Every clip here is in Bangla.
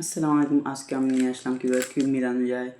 আসসালামু আলাইকুম আজকে আমি নিয়ে আসলাম কীভাবে কিউব মিলানো যায়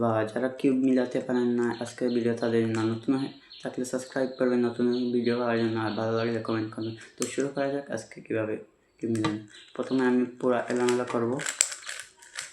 বা যারা কিউব মিলাতে পারেন না, আজকের ভিডিও তাদের জন্য নতুন হয়ে থাকলে সাবস্ক্রাইব করবেন নতুন ভিডিও পাওয়ার জন্য। আর ভালো লাগলে কমেন্ট করবেন। তো শুরু করা যাক আজকে কীভাবে কিউব মিলানো। প্রথমে আমি পুরো এলামেলা করব।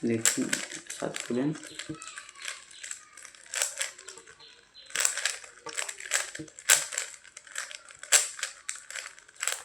দেখুন সাত খুলেন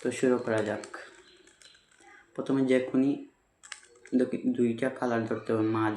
তো শুরু করা যাক। প্রথমে যে কোনি দুইটা কালার ধরতে হবে, মাঝ,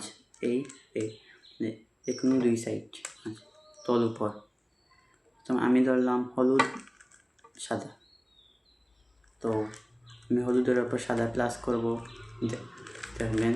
এই এখানে দুই সাইড তল উপর। তো আমি ধরলাম হলুদ, সাদা। তো আমি হলুদের উপর সাদা প্লাস করব দেখবেন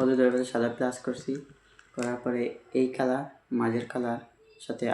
হলুদের মধ্যে সাদা প্লাস করছি। করার পরে এই কালার মাঝের কালার সাথে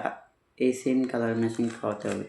এই সেম কালার ম্যাচিং খাওয়াতে হবে।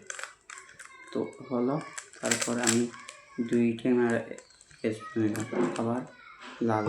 তো হলো, তারপর আমি দুই ঠেঙার নিলাম আবার লাল।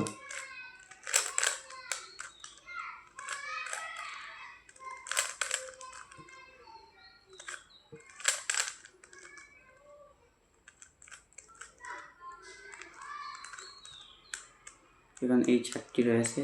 এখন এই চারটি রয়েছে।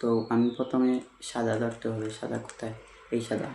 তো আমি প্রথমে সাদা ধরতে হবে, সাদা কোথায়? এই সাদা।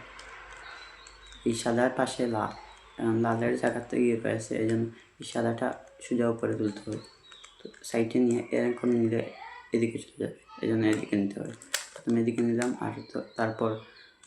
এই সাদার পাশে লাল। এখন লালের জায়গাতে ইয়ে রয়েছে এই জন্য এই সাদাটা সোজা উপরে তুলতে হবে। তো সাইডে নিয়ে এরকম নিলে এদিকে চলে যাবে এই জন্য এদিকে নিতে হবে। প্রথমে এদিকে নিলাম, আর তো তারপর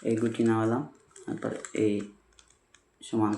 এই গুটি নামালাম, তারপর এই সমান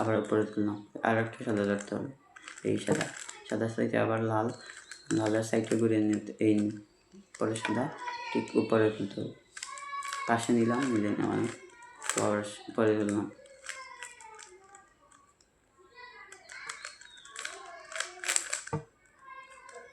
আবার উপরে তুললাম। আর একটা সাদা ধরতে হবে, এই সাদা। সাদা সাইডে আবার লাল লালের সাইডে ঘুরিয়ে নিতে এই পরে সাদা ঠিক উপরে কিন্তু পাশে নিলাম, নিলে নেওয়ানো পর পরে তুললাম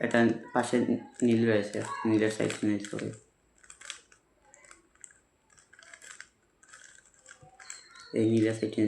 এটা পাশে নীল রয়েছে, নীলের সাইডে নিতে হবে। এই নীলের সাইডে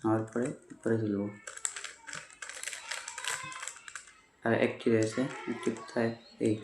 নেওয়ার পরে উপরে তুলব। আর একটি রয়েছে একটি কোথায়? এই।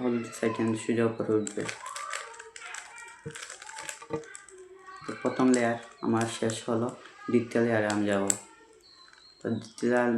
হলুদ সাইডে সোজা উপরে উঠবে। তো প্রথম লেয়ার আমার শেষ হলো, দ্বিতীয় লেয়ারে আমি যাব। তো দ্বিতীয় লেয়ার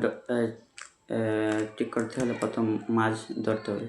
ঠিক করতে হলে প্রথম মাছ ধরতে হবে,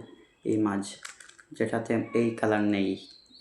এই মাছ। যেটাতে এই কালার নেই,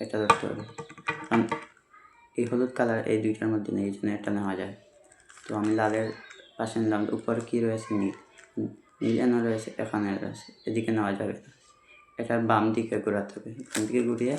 এটা ধরতে হবে। কারণ এই হলুদ কালার এই দুইটার মধ্যে নেই, এই জন্য এটা নেওয়া যায়। তো আমি লালের পাশে নিলাম। উপরে কী রয়েছে? নীল। নীল এনে রয়েছে, এখানে রয়েছে। এদিকে নেওয়া যাবে না। বাম দিকে ঘোরাতে হবে। বাম দিকে ঘুরিয়ে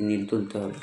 নীল তুলতে হবে।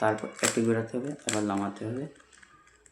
তারপর একটু ঘোরাতে হবে, আবার নামাতে হবে।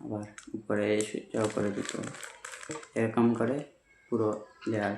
আবার উপরে সোজা করে দিতে হবে। এরকম করে পুরো লেয়ার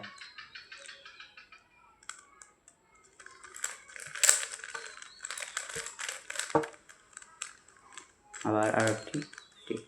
আবার আর একটি। ঠিক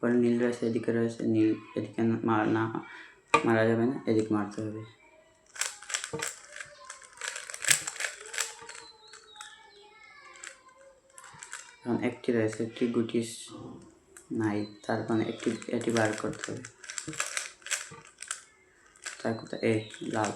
পরে নীল রয়েছে এদিকে রয়েছে, নীল এদিকে না- মারা যাবে না, এদিকে মারতে হবে। একটি রয়েছে, একটি গুটি নাই, তার মানে একটি, এটি বার করতে হবে। তার কথা, এ, লাল।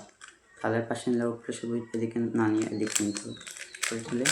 লালের পাশে নিলে, উপরে সবুজ, এদিকে না নিয়ে এদিকে নিতে হবে। করে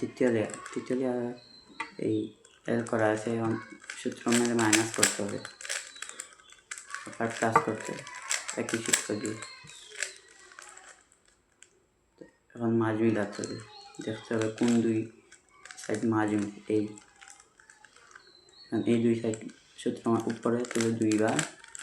তৃতীয় লেয়ার তৃতীয় লেয়ার এই এল করা আছে এবং সূত্র মেরে মাইনাস করতে হবে। আবার প্লাস করতে একই সূত্র দিয়ে। এখন মাছ মিলাতে হবে। দেখতে হবে কোন দুই সাইড মাছ এই এই দুই সাইড সূত্র আমার উপরে তুলে দুইবার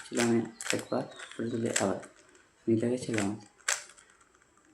ছিলাম একবার উপরে তুলে আবার মিলে গেছিলাম।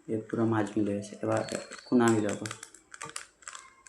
এ পুরো মাছ মিলে গেছে। এবার কোনা মিলাবো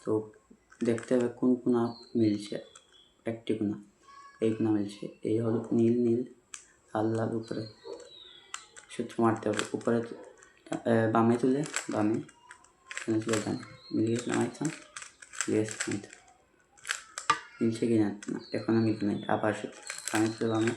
তো দেখতে হবে কোন কোনা মিলছে। একটি কোনা, এই কোনা মিলছে। এই হলো নীল নীল, লাল লাল উপরে। সূত্র মারতে হবে। উপরে বামে তুলে বামে তুলে ডান আইতাম মিলিয়ে গেছিলাম আইতাম মিলছে কি না? না এখনও মিলে নাই আবার সূত্র, বামে তুলে বামে,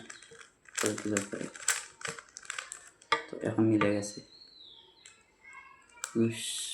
উপরে তুলে উপরে। তো এখন মিলে গেছে।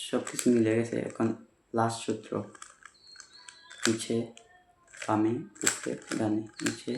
সব কিছু মিলে গেছে। এখন লাস্ট সূত্র। নিচে বামে উপরে ডানে নিচে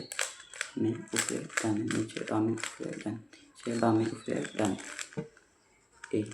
বামে উপরে ডানে নিচে বামে উপরে ডান সে বামে উপরে ডান এই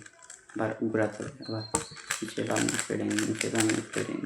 আবার ঘোরাতে হবে আবার নিচে বামে উপরে ডান নিচে বামে উপরে ডান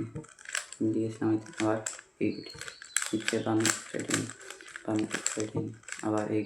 দিয়ে সামনে আবার এই নিচে বামে উপরে ডান বামে উপরে ডান আবার এই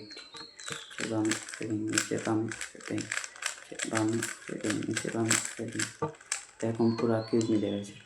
নিচে বামে উপরে ডান নিচে বামে উপরে ডান নিচে বামে উপরে ডান নিচে বামে উপরে ডান এরকম পুরো কিউজ মিলে গেছে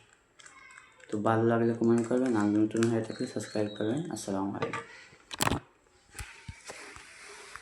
তো ভালো লাগলে কমেন্ট করবেন আর নতুন হয়ে থাকলে সাবস্ক্রাইব করবেন। আসসালামু আলাইকুম।